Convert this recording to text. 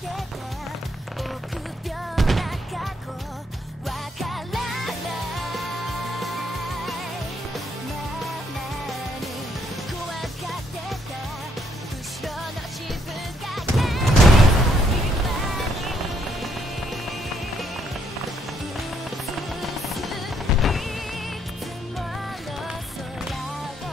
I